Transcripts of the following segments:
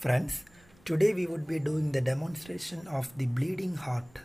Friends, today we would be doing the demonstration of the bleeding heart.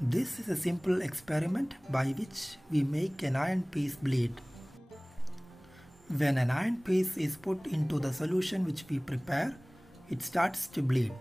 This is a simple experiment by which we make an iron piece bleed. When an iron piece is put into the solution which we prepare, it starts to bleed.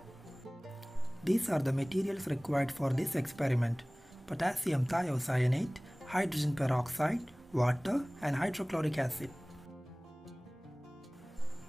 These are the materials required for this experiment. Potassium thiocyanate, hydrogen peroxide, water and hydrochloric acid.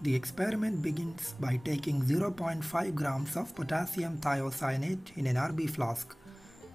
The experiment begins by taking 0.5 grams of potassium thiocyanate in an RB flask.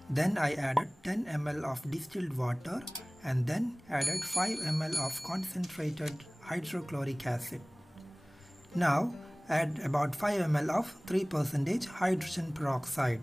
Then I added 10 ml of distilled water and then added 5 ml of concentrated hydrochloric acid. Now add about 5 ml of 3% hydrogen peroxide.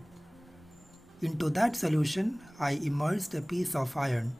Into that solution I immersed a piece of iron.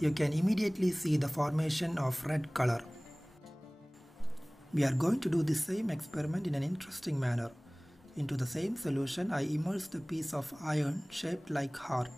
You can immediately see the formation of red color. We are going to do the same experiment in an interesting manner. Into the same solution I immersed a piece of iron shaped like heart.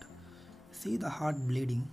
See the heart bleeding.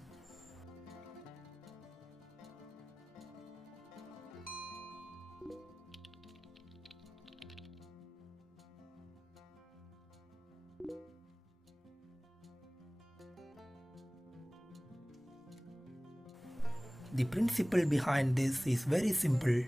The principle behind this is very simple.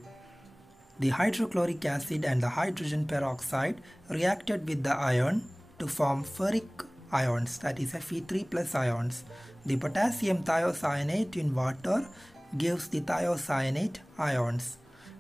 The hydrochloric acid and the hydrogen peroxide reacted with the iron to form ferric ions that is Fe3 plus ions. The potassium thiocyanate in water gives the thiocyanate ions.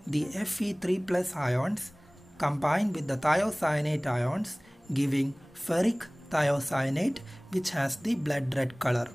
The Fe3 plus ions combine with the thiocyanate ions giving ferric thiocyanate which has the blood red color.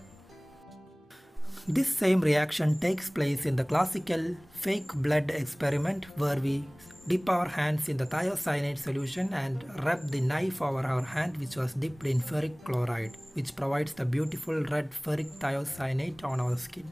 This same reaction takes place in the classical fake blood experiment where we dip our hands in the thiocyanate solution and rub the knife over our hand which was dipped in ferric chloride which provides the beautiful red ferric thiocyanate on our skin.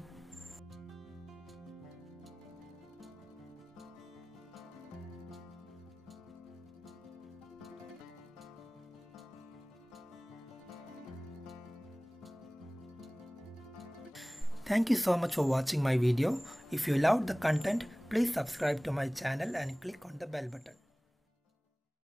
Thank you so much for watching my video. If you loved the content, please subscribe to my channel and click on the bell button.